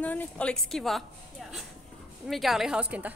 No niin, oliks kiva? Joo. Mikä oli hauskinta?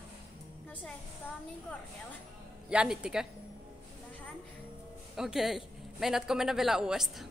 No se, että on niin korkealla. Jännittikö? Vähän. Okei. Okay. Meinaatko mennä vielä uudestaan?